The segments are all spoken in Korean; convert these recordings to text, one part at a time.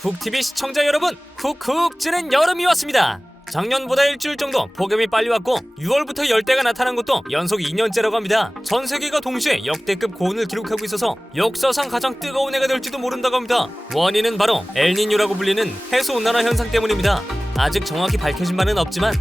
훅TV 시청자 여러분, 훅훅 찌는 여름이 왔습니다. 작년보다 일주일 정도 폭염이 빨리 왔고 6월부터 열대가 나타난 것도 연속 2년째라고 합니다. 전 세계가 동시에 역대급 고온을 기록하고 있어서 역사상 가장 뜨거운 해가 될지도 모른다고 합니다. 원인은 바로 엘니뇨라고 불리는 해수 온난화 현상 때문입니다. 아직 정확히 밝혀진 바는 없지만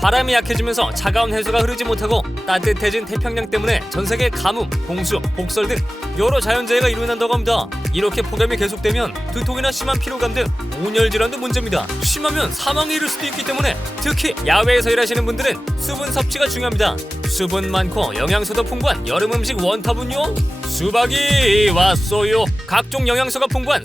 바람이 약해지면서 차가운 해수가 흐르지 못하고 따뜻해진 태평양 때문에 전 세계 가뭄, 홍수, 폭설 등 여러 자연재해가 일어난다고 합니다. 이렇게 폭염이 계속되면 두통이나 심한 피로감 등 온열 질환도 문제입니다. 심하면 사망에 이를 수도 있기 때문에 특히 야외에서 일하시는 분들은 수분 섭취가 중요합니다. 수분 많고 영양소도 풍부한 여름 음식 원탑은요. 수박이 왔어요. 각종 영양소가 풍부한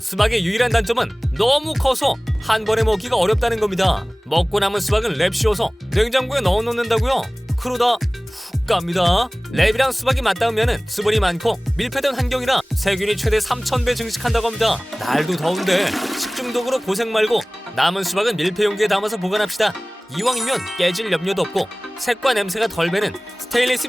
수박의 유일한 단점은 너무 커서 한 번에 먹기가 어렵다는 겁니다. 먹고 남은 수박은 랩 씌워서 냉장고에 넣어 놓는다고요. 그러다 훅 갑니다. 랩이랑 수박이 맞닿으면 수분이 많고 밀폐된 환경이라 세균이 최대 3,000배 증식한다고 합니다. 날도 더운데 식중독으로 고생 말고 남은 수박은 밀폐 용기에 담아서 보관합시다. 이왕이면 깨질 염려도 없고 색과 냄새가 덜 배는 스테인리스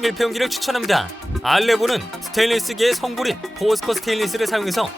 밀폐 용기를 추천합니다. 알레보는 스테인리스계의 성분인 포스코 스테인리스를 사용해서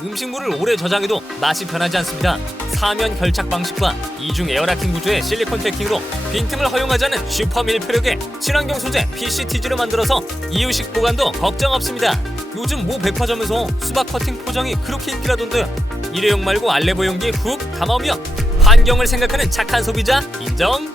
음식물을 오래 저장해도 맛이 변하지 않습니다. 사면 결착 방식과 이중 에어라킹 구조의 실리콘 패킹으로 빈틈을 허용하지 않은 슈퍼 밀폐력의 친환경 소재 PCTG를 만들어서 이유식 보관도 걱정 없습니다. 요즘 모 백화점에서 수박 커팅 포장이 그렇게 인기라던데 일회용 말고 알레보 용기에 훅 담아오면 환경을 생각하는 착한 소비자 인정?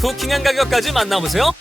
쿠킹한 가격까지 만나보세요.